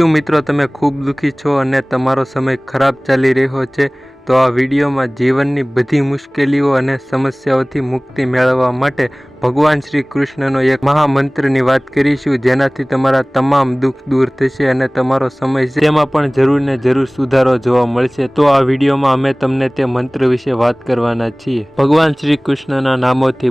શું મિત્રો તમે ખૂબ દુઃખી છો અને તમારો સમય ખરાબ ચાલી રહ્યો છે? તો આ વિડીયોમાં જીવનની બધી મુશ્કેલીઓ અને સમસ્યાઓથી મુક્તિ મેળવવા માટે ભગવાન શ્રી કૃષ્ણનો એક મહામંત્રની વાત કરીશું, જેનાથી તમારા તમામ દુઃખ દૂર થશે અને તમારો સમય છે. તેમાં પણ જરૂર ને જરૂર સુધારો જોવા મળશે. તો આ વિડીયોમાં અમે તમને તે મંત્ર વિશે વાત કરવાના છીએ. ભગવાન શ્રી કૃષ્ણના નામોથી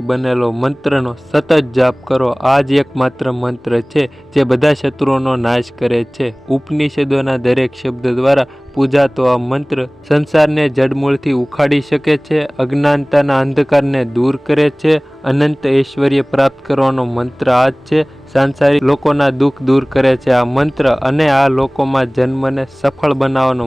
બનેલો મંત્રનો સતત જાપ કરો. આ જ એકમાત્ર મંત્ર છે, જે બધા શત્રુઓનો નાશ કરે છે. ઉપનિષદોના દરેક શબ્દ દ્વારા પૂજાતો આ મંત્ર સંસારને જડમૂળથી ઉખાડી શકે છે, અજ્ઞાનતાના અંધકારને દૂર કરે છે, અનંત ઐશ્વર્ય પ્રાપ્ત કરવાનો મંત્ર આ જ છે. સાંસારિક લોકોના દુઃખ દૂર કરે છે આ મંત્ર અને આ લોકોમાં જન્મને સફળ બનાવવાનો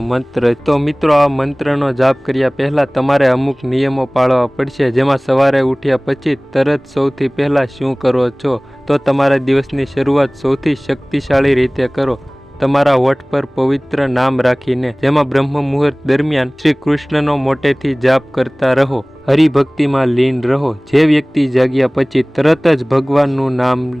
મંત્ર તો મિત્રો, આ મંત્રનો જાપ કર્યા પહેલાં તમારે અમુક નિયમો પાળવા પડશે. જેમાં સવારે ઉઠ્યા પછી તરત સૌથી પહેલાં શું કરો છો? તો તમારા દિવસની શરૂઆત સૌથી શક્તિશાળી રીતે કરો. તમારા હોઠ પર પવિત્ર નામ રાખીને જેમાં બ્રહ્મ મુહૂર્ત દરમિયાન શ્રી કૃષ્ણનો મોટેથી જાપ કરતા રહો, હરિભક્તિમાં લીન રહો, જે વ્યક્તિ જાગ્યા પછી તરત જ ભગવાનનું નામ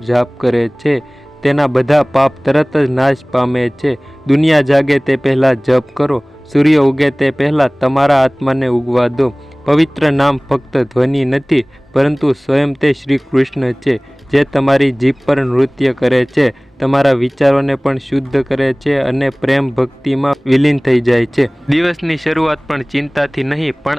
જાપ કરે છે, તેના બધા પાપ તરત જ નાશ પામે છે, દુનિયા જાગે તે પહેલાં જપ કરો, સૂર્ય ઉગે તે પહેલાં તમારા આત્માને ઉગવા દો, પવિત્ર નામ ફક્ત ધ્વનિ નથી પરંતુ સ્વયં તે શ્રી કૃષ્ણ છે, જે તમારી જીભ પર નૃત્ય કરે છે, તમારા વિચારોને પણ શુદ્ધ કરે છે અને પ્રેમ ભક્તિમાં વિલીન થઈ જાય છે. દિવસની શરૂઆત પણ ચિંતાથી નહીં, પણ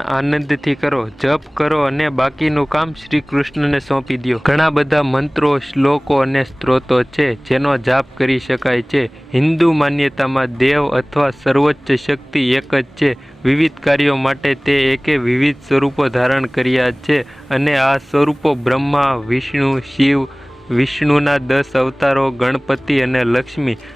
આનંદથી કરો, જપ કરો અને બાકીનું કામ શ્રી કૃષ્ણને સોંપી દો ઘણા બધા મંત્રો, શ્લોકો અને સ્ત્રોતો છે, જેનો જાપ કરી શકાય છે. હિન્દુ માન્યતામાં દેવ અથવા સર્વોચ્ચ શક્તિ એક જ છે. વિવિધ કાર્યો માટે તે એકે વિવિધ સ્વરૂપો ધારણ કર્યા છે. અને આ સ્વરૂપો બ્રહ્મા, વિષ્ણુ, શિવ, વિષ્ણુના દસ અવતારો, ગણપતિ અને લક્ષ્મી,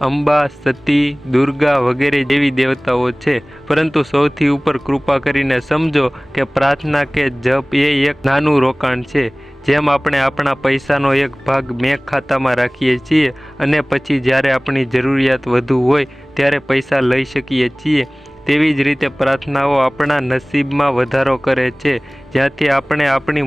અંબા, સતી, દુર્ગા વગેરે જેવી દેવતાઓ છે. પરંતુ સૌથી ઉપર કૃપા કરીને સમજો કે પ્રાર્થના કે જપ એ એક નાનું રોકાણ છે. જેમ આપણે આપણા પૈસાનો એક ભાગ બેંક ખાતામાં રાખીએ છીએ અને પછી જ્યારે આપણી જરૂરિયાત વધુ હોય ત્યારે પૈસા લઈ શકીએ છીએ. તેવી જ રીતે પ્રાર્થનાઓ આપણા નસીબમાં વધારો કરે છે. જ્યાંથી આપણે આપણી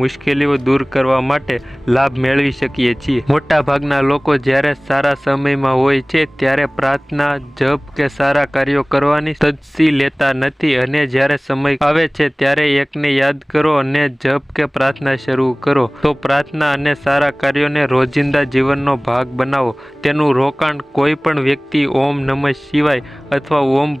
મુશ્કેલીઓ દૂર કરવા માટે લાભ મેળવી શકીએ છીએ. મોટા ભાગના લોકો જ્યારે સારા સમયમાં હોય છે, ત્યારે પ્રાર્થના, જપ કે સારા કાર્યો કરવાની તજસી લેતા નથી અને જ્યારે સમય આવે છે, ત્યારે એકને યાદ કરો અને જપ કે પ્રાર્થના શરૂ કરો. તો પ્રાર્થના અને સારા કાર્યોને રોજિંદા જીવનનો ભાગ બનાવો. તેનું રોકાણ કોઈ પણ વ્યક્તિ ઓમ નમઃ શિવાય અથવા ઓમ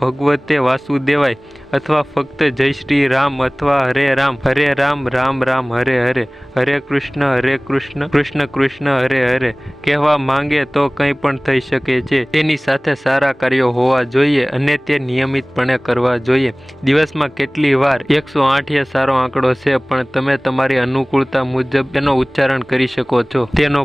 ભગવતે વાસુદેવાય અથવા ફક્ત જય શ્રી રામ અથવા હરે રામ, હરે રામ રામ રામ, હરે હરે. હરે કૃષ્ણ હરે કૃષ્ણ. કૃષ્ણ કૃષ્ણ, હરે હરે. કહેવા માંગે તો કંઈ પણ થઈ શકે છે. તેની સાથે સારા કાર્યો હોવા જોઈએ અને તે નિયમિતપણે કરવા જોઈએ. દિવસમાં કેટલી વાર એકસો આઠ સારો આંકડો છે, પણ તમે તમારી અનુકૂળતા મુજબ તેનો ઉચ્ચારણ કરી શકો છો. તેનો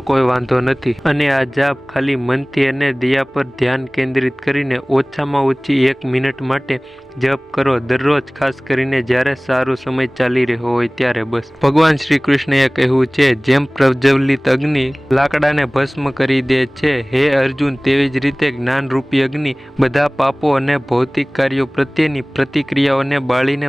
કોઈ વાંધો નથી. અને આ જાપ ખાલી મનથી અને દિયા પર ધ્યાન કેન્દ્રિત કરીને ઓછામાં ઓછી એક મિનિટ માટે જપ કરો દરરોજ, ખાસ કરીને જ્યારે સારો સમય ચાલી રહ્યો હોય ત્યારે બસ. ભગવાન શ્રી કૃષ્ણએ કહ્યું છે, જેમ પ્રજ્વલિત અગ્નિ લાકડાને ભસ્મ કરી દે છે, હે અર્જુન, તેવી જ રીતે જ્ઞાનરૂપી અગ્નિ બધા પાપો અને ભૌતિક કાર્યો પ્રત્યેની પ્રતિક્રિયાઓને બાળીને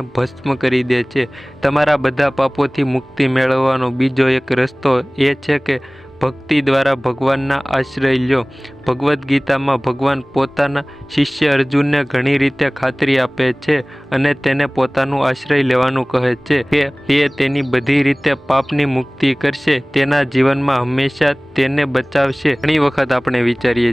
ભસ્મ કરી દે છે. તમારા બધા પાપોથી મુક્તિ મેળવવાનો બીજો એક રસ્તો એ છે કે ભક્તિ દ્વારા ભગવાનના આશ્રય લ્યો. ભગવદ્ ગીતામાં ભગવાન પોતાના શિષ્ય અર્જુનને ઘણી રીતે ખાતરી આપે છે અને તેને પોતાનું આશ્રય લેવાનું કહે છે કે તે તેની બધી રીતે પાપની મુક્તિ કરશે. તેના જીવનમાં હંમેશા તેને બચાવશે. ઘણી વખત આપણે વિચારીએ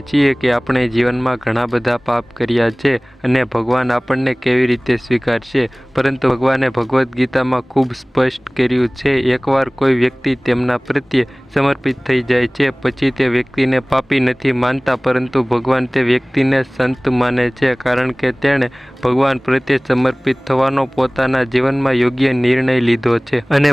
છીએ કે આપણે જીવનમાં ઘણા બધા પાપ કર્યા છે અને ભગવાન આપણને કેવી રીતે સ્વીકારશે. પરંતુ ભગવાને ભગવદ્ ગીતામાં ખૂબ સ્પષ્ટ કર્યું છે. એકવાર કોઈ વ્યક્તિ તેમના પ્રત્યે સમર્પિત થઈ જાય છે. પછી તે વ્યક્તિને પાપી નથી માનતા, પરંતુ ભગવાન તે વ્યક્તિને સંત માને છે, કારણ કે તેણે ભગવાન પ્રત્યે સમર્પિત થવાનો પોતાના જીવનમાં યોગ્ય નિર્ણય લીધો છે. અને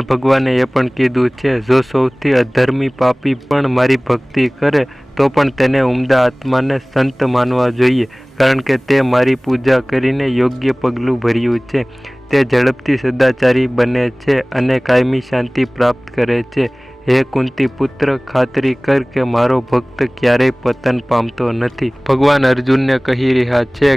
ભગવાને એ પણ કીધું છે, જો સૌથી અધર્મી પાપી પણ મારી ભક્તિ કરે, તો પણ તેને ઉમદા આત્માને સંત માનવા જોઈએ, કારણ કે તે મારી પૂજા કરીને યોગ્ય પગલું ભર્યું છે. તે ઝડપથી સદાચારી બને છે અને કાયમી શાંતિ પ્રાપ્ત કરે છે. હે કુંતી પુત્ર ખાતરી કર કે મારો ભક્ત ક્યારેય પતન પામતો નથી. ભગવાન અર્જુનને કહી રહ્યા છે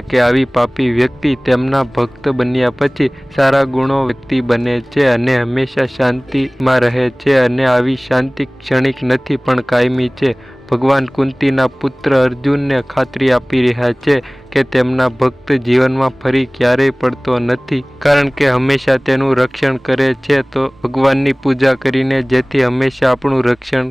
કે આવી પાપી વ્યક્તિ તેમના ભક્ત બન્યા પછી સારા ગુણો વ્યક્તિ બને છે અને હંમેશા શાંતિમાં રહે છે અને આવી શાંતિ ક્ષણિક નથી પણ કાયમી છે. ભગવાન કુંતીના પુત્ર અર્જુનને ખાતરી આપી રહ્યા છે કે તેમના ભક્ત જીવનમાં ફરી ક્યારેય પડતો નથી. કારણ કે હંમેશા તેનું રક્ષણ કરે છે તો ભગવાનની પૂજા કરીને જેથી હંમેશા આપણું રક્ષણ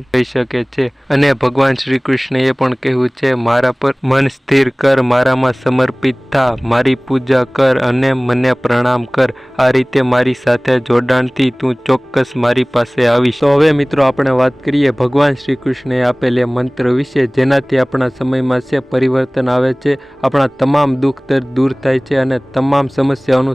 થઈ શકે છે. અને ભગવાન શ્રી કૃષ્ણએ પણ કહ્યું છે, મારા પર મન સ્થિર કર, મારામાં સમર્પિત થા, મારી પૂજા કર અને મને પ્રણામ કર. આ રીતે મારી સાથે જોડાણથી તું ચોક્કસ મારી પાસે આવીશ. તો હવે મિત્રો આપણે વાત કરીએ ભગવાન શ્રી કૃષ્ણએ આપેલ મંત્ર વિશે, જેનાથી આપણા સમયમાં છે, પરિવર્તન આવે છે, આપણા તમામ દુઃખ દર્દ દૂર થાય છે અને તમામ સમસ્યાઓનું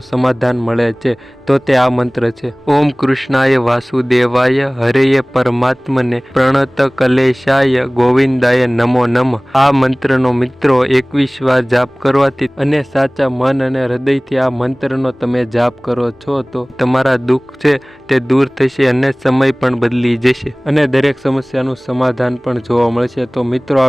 સમાધાન મળે છે. તો તે આ મંત્ર છે. ઓમ કૃષ્ણાય વાસુદેવાય હરેય પરમાત્મને પ્રણત કલેશાય ગોવિંદાય નમો નમ. આ મંત્રનો મિત્રો એકવીસ વાર જાપ કરવાથી અને સાચા મન અને હૃદયથી આ મંત્રનો તમે જાપ કરો છો તો તમારા દુઃખ છે તે દૂર થશે અને સમય પણ બદલી જશે. અને દરેક સમસ્યાનું સમાધાન પણ જોવા મળશે. તો મિત્રો, આ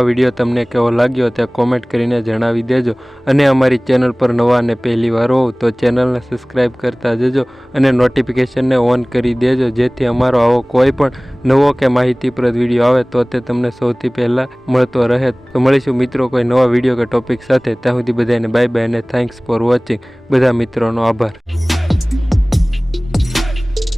વીડિયો તમને કેવો લાગ્યો તે કોમેન્ટ કરીને જણાવી દેજો. અને અમારી ચેનલ પર નવા અને પહેલી વાર હોવ તો ચેનલને સબસ્ક્રાઈબ કરતા જજો અને નોટિફિકેશનને ઓન કરી દેજો. જેથી અમારો આવો કોઈ પણ નવો કે માહિતીપ્રદ વીડિયો આવે તો તે તમને સૌથી પહેલાં મળતો રહે. તો મળીશું મિત્રો કોઈ નવા વીડિયો કે ટોપિક સાથે. ત્યાં સુધી બધાને બાય બાય અને થેન્ક્સ ફોર વોચિંગ બધા મિત્રોનો આભાર.